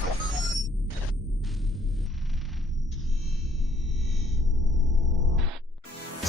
people.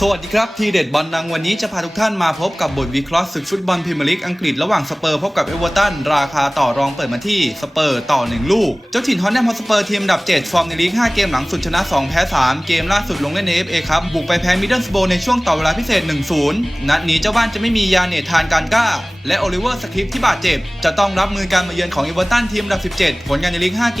สวัสดีครับทีเด็ดบอลนังวันนี้จะพาทุกท่านมาพบกับบทวิเคราะห์ศึกฟุตบอลพรีเมียร์ลีกอังกฤษระหว่างสเปอร์พบกับเอเวอร์ตันราคาต่อรองเปิดมาที่สเปอร์ต่อ 1 ลูก เจ้าถิ่นฮอนแนมฮอตสเปอร์ทีมอันดับ 7 ฟอร์มในลีก 5 เกมหลังสุดชนะ 2 แพ้ 3 เกมล่าสุดลงเล่นใน FA ครับ บุกไปแพ้มิดเดิลสโบในช่วงต่อเวลาพิเศษ 1-0 นัดนี้เจ้าบ้านจะไม่มียาเนทานการก้า และโอลิเวอร์สคริปที่บาดเจ็บ จะต้องรับมือการมาเยือนของเอเวอร์ตันทีมอันดับ 17 ผลงานในลีก 5 เก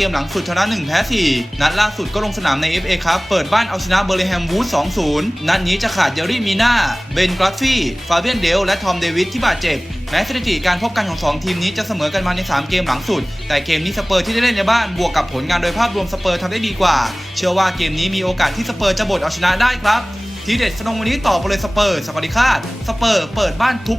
มหลังสุดชนะ 1 แพ้ 4 นัดล่าสุดก็ลงสนามใน FA ครับเปิดบ้านเอาชนะเบอร์เลแฮมวูด2-0 นัดนี้จะขาดเจอรี่มีนาเบนกราฟฟี่ ฟาเบียนเดล และทอมเดวิดที่บาดเจ็บ แม้สถิติการพบกันของ 2 ทีมนี้จะเสมอกันมาใน 3 เกมหลังสุด แต่เกมนี้สเปอร์ที่ได้เล่นในบ้านบวกกับผลงานโดยภาพรวมสเปอร์ทำได้ดีกว่า เชื่อว่าเกมนี้มีโอกาสที่สเปอร์จะบดเอาชนะได้ครับ ทีเด็ดฟนงวันนี้ต่อไปเลยสเปอร์สวัสดีคาดสเปอร์เปิดบ้านทุบ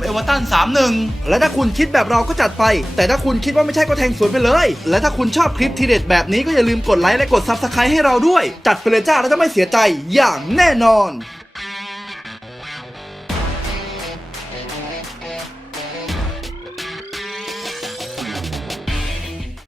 เอเวอร์ตัน3-1 และถ้าคุณคิดแบบเราก็จัดไป แต่ถ้าคุณคิดว่าไม่ใช่ก็แทงสวนไปเลย และถ้าคุณชอบคลิปทีเด็ดแบบนี้ก็อย่าลืมกดไลค์และกดซับสไครต์ให้เราด้วย จัดไปเลยจ้าแล้วจะไม่เสียใจอย่างแน่นอน